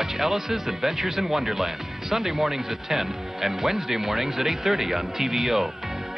Watch Alice's Adventures in Wonderland, Sunday mornings at 10 and Wednesday mornings at 8.30 on TVO.